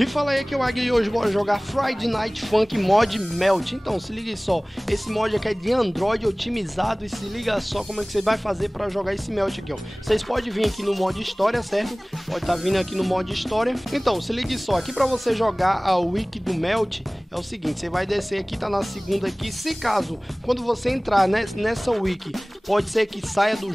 E fala aí que eu Agui hoje bora jogar Friday Night Funk Mod Melt. Então, se liga só, esse mod aqui é de Android otimizado e se liga só como é que você vai fazer para jogar esse Melt aqui, ó. Vocês podem vir aqui no mod História, certo? Pode estar tá vindo aqui no mod História. Então, se liga só, aqui para você jogar a Wiki do Melt, é o seguinte, você vai descer aqui, tá na segunda aqui. Se caso, quando você entrar nessa Wiki, pode ser que saia do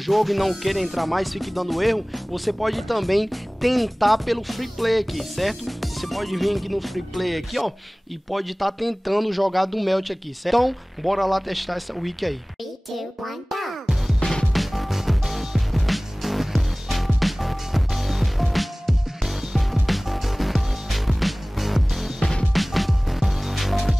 jogo e não queira entrar mais, fique dando erro, você pode também tentar pelo Free Play aqui, certo? Você pode vir aqui no Free Play aqui, ó, e pode estar tá tentando jogar do Melt aqui, certo? Então, bora lá testar essa wiki aí. 3, 2, 1,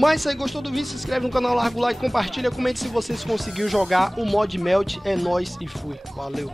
Mas se gostou do vídeo, se inscreve no canal, larga o like, compartilha, comente se vocês conseguiu jogar o mod Melt. É nóis e fui. Valeu.